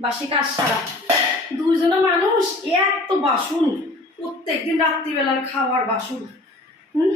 বাসি কাজ সারা দুইজনে মানুষ এত বাসন। প্রত্যেকদিন রাত্রিবেলার খাওয়ার বাসন। হুম?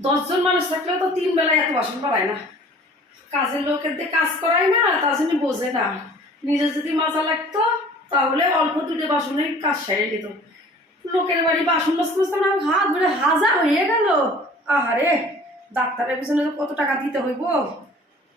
দশজন মানুষ থাকলে তো তিন বেলায় এত বাসন বাড়ায় না। কাজের লোকের দিয়ে কাজ করায় না তার জন্য বোঝে না। নিজে যদি মাজা লাগতো, তাহলে অল্প দুটো বাসনের কাজ সেরে নিত। লোকের বাড়ি বাসন মাজতে মাজতে আমার হাত ধরে হাজার হয়ে গেল। আহারে, ডাক্তারের পিছনে কত টাকা দিতে হইব?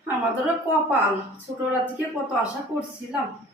আমাদেরও কপাল। ছোটবেলা থেকে কত আশা করছিলাম।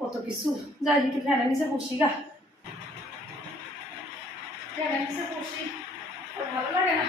কত কিছু। যাই, একটু ফ্যানের নিচে বসি গা। ফ্যানের নিচে বসি। ভালো লাগে না।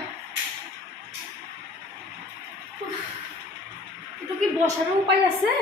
একটু কি বসারও উপায় আছে?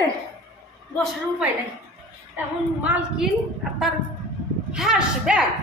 বসারও উপায় নাই। এখন মালকিন আর তার হাঁস ব্যাট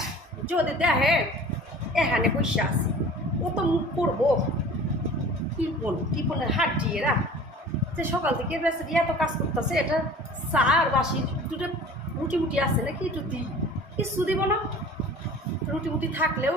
যদি দেখে, এখানে পয়সা আছে। ও তো মুখ করব। টিপন, টিপনের হাট দিয়ে রা যে সকাল থেকে বেচারি এত কাজ করতেছে এটা চা আর বাসি দুটো রুটি মুটি আছে নাকি একটু দিই। কিছু দিব না। রুটি মুটি থাকলেও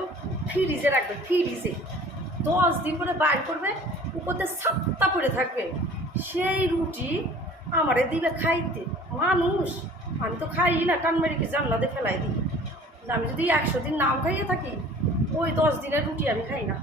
ফ্রিজে রাখবে ফ্রিজে দশ দিন করে বাইর করবে উপরে সাতটা পড়ে থাকবে। সেই রুটি আমারে দিবে খাইতে। মানুষ আমি তো খাই না টান জানলাতে ফেলাই দিই। আমি যদি একশো দিন নাম খাইয়ে থাকি ওই দশ দিনের রুটি আমি খাই না,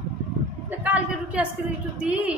কালকে রুটি আজকে একটু দিই।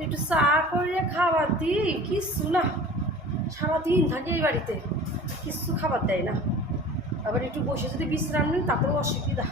একটু চা করে খাবার দিই, কিচ্ছু না। সারাদিন থাকে এই বাড়িতে, কিচ্ছু খাবার দেয় না। আবার একটু বসে যদি বিশ্রাম নিই, তাতেও অসুবিধা।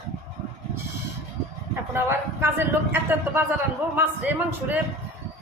এখন আবার কাজের লোক এত এত বাজার আনব, মাছ রে, মাংস রে,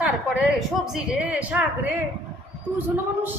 তারপরে সবজি রে, শাক রে। দুজনে মানুষ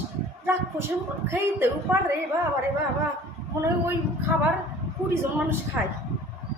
রাক্ষসের মতন খাইতেও পারে, বাবা রে, বাবা। মনে হয় ওই খাবার কুড়ি জন মানুষ খায়।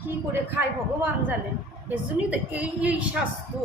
কি করে খায় ভগবান জানে। এর জন্যই তো এই এই স্বাস্থ্য।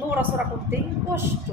নড়াচড়া করতেই কষ্ট।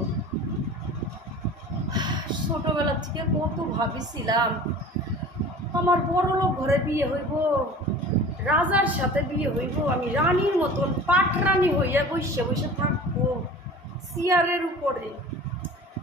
ছোটবেলা থেকে কত ভাবিছিলাম, আমার বড় লোক ঘরে বিয়ে হইব, রাজার সাথে বিয়ে হইব, আমি রানীর মতন পাট রানী হইয়া বসে বসে থাকব চেয়ারের উপরে।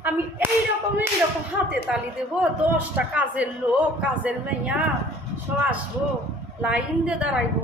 আমি এই রকম এই রকম হাতে তালি দেব, দশটা কাজের লোক, কাজের মেয়া, সব আসব, লাইন দিয়ে দাঁড়াইবো।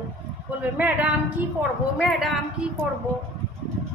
বলবে, ম্যাডাম, কি করব? ম্যাডাম, কি করব?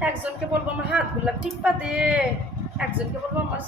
একজনকে বলব আমার হাতগুলা টিপ্পা দে, একজনকে বলব আমার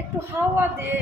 একটু হাওয়া দে,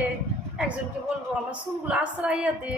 একজনকে বলব আমার চুলগুলো আশ্রাইয়া দে,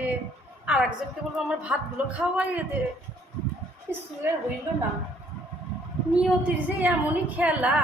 আর একজনকে বলব আমার ভাতগুলো খাওয়াইয়ে দে। কিছু হইল না। নিয়তির যে এমনই খেলা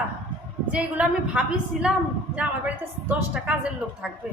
যেগুলো আমি ভাবিছিলাম যে আমার বাড়িতে দশটা কাজের লোক থাকবে,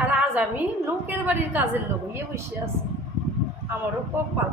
আর আজ আমি লোকের বাড়ির কাজের লোক ইয়ে বসে আছি। আমারও কপাল।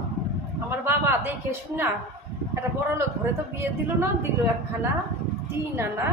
আমার বাবা দেখে শুনা একটা বড় লোক ঘরে তো বিয়ে দিল না, দিল একখানা তিন আনা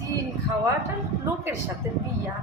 দিন খাওয়াটা লোকের সাথে বিয়া।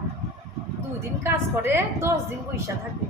দুই দিন কাজ করে, দশ দিন পয়সা থাকে।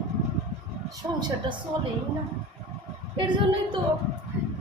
সংসারটা চলেই না। এর জন্যই তো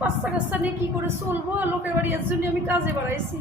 বাচ্চা কাচ্চা নিয়ে কী করে চলবো? লোকের বাড়ি এর জন্য আমি কাজে বাড়াইছি।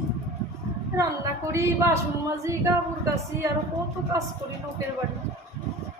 রান্না করি, বাসন মাজি, কাপড় কাছি আরও কত কাজ করি লোকের বাড়ি।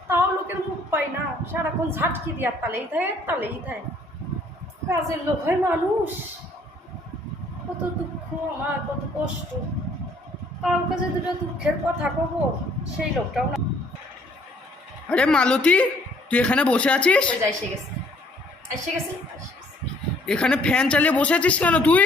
তাও লোকের মুখ পাই না। সারাক্ষণ ঝাটকি দিয়ে তালেই থাকে তালেই থাকে কাজের লোক হয় মানুষ। কত দুঃখ আমার কত কষ্ট। কার কাছে দুটো দুঃখের কথা কব সেই লোকটাও না। আরে মালতী তুই এখানে বসে আছিস? এসে গেছে। এসে গেছে। এখানে ফ্যান চালিয়ে বসে আছিস কেন তুই?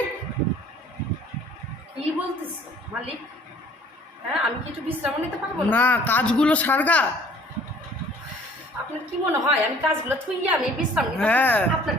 কি বলতিস মালিক? হ্যাঁ আমি কি একটু বিশ্রাম নিতে পারব না? কাজগুলো সারগা। আপনার কি মনে হয় আমি কাজগুলো থুইয়া আমি বিশ্রাম নিতে হ্যাঁ। আপনার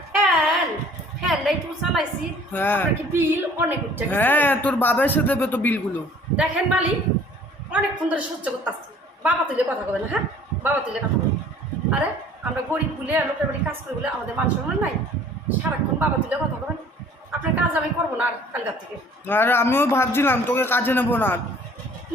ফ্যানটা একটু চালাইছি হ্যাঁ। কি বিল অনেক উঠছে হ্যাঁ তোর বাবা এসে দেবে তো বিলগুলো। দেখেন মালিক অনেকক্ষণ ধরে সহ্য করতেছি। বাবা তুলে কথা কবে না হ্যাঁ? বাবা তুলে কথা বলে আরে আমরা গরিব বলে লোকের বাড়ি কাজ করি বলে আমাদের মান সম্মান নাই। সারাক্ষণ বাবা তুলে কথা কবেন আপনার কাজ আমি করব না আর কালকার থেকে। আর আমিও ভাবছিলাম তোকে কাজে নেব না।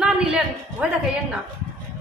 না নিলেন ভয় দেখাইয়েন না।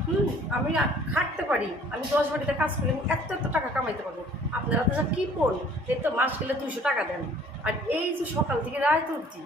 হুম, আমি খাটতে পারি। আমি দশ বাড়িতে কাজ করি, আমি এত এত টাকা কামাইতে পারব। আপনারা তো কী পড় এই তো মাস গেলে দুইশো টাকা দেন। আর এই যে সকাল থেকে রায় তুলছি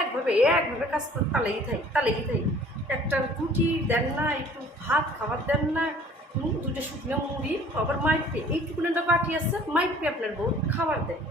একভাবে একভাবে কাজ তালেই থাই তালেই থাই। একটা রুটি দেন না, একটু ভাত, খাবার দেন না দুটো শুকনো মুড়ি, আবার মাইপে এইটুকুন একটা বাটি আছে, মাইপে আপনার বউ খাবার দেয়।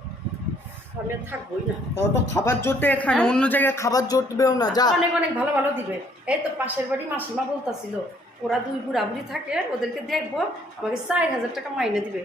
আমি থাকবোই না। তো খাবার জোটে এখানে হ্যাঁ? অন্য জায়গায় খাবার জোটবেও না যা। অনেক অনেক ভালো ভালো দিবে। এই তো পাশের বাড়ি মাসিমা বলতাছিল ওরা দুই বুড়াবুড়ি থাকে ওদেরকে দেখব আমাকে চার হাজার টাকা মাইনে দিবে।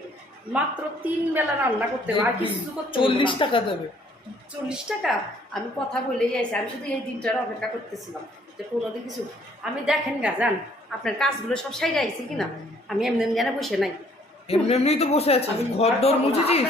মাত্র তিন বেলা রান্না করতে হবে আর কিছু করতে চল্লিশ টাকা দেবে। চল্লিশ টাকা? আমি কথা বলেই আমি শুধু এই দিনটার অপেক্ষা করতেছিলাম যে কোনোদিন কিছু আমি দেখেন গা যান আপনার কাজগুলো সব সাইডে আইছি কিনা? আমি এমনি এমনি জানে বসে নাই। এমনি এমনি তো বসে আছিস ঘর ডোর মুছেছিস।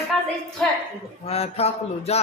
হ্যাঁ থাকল যা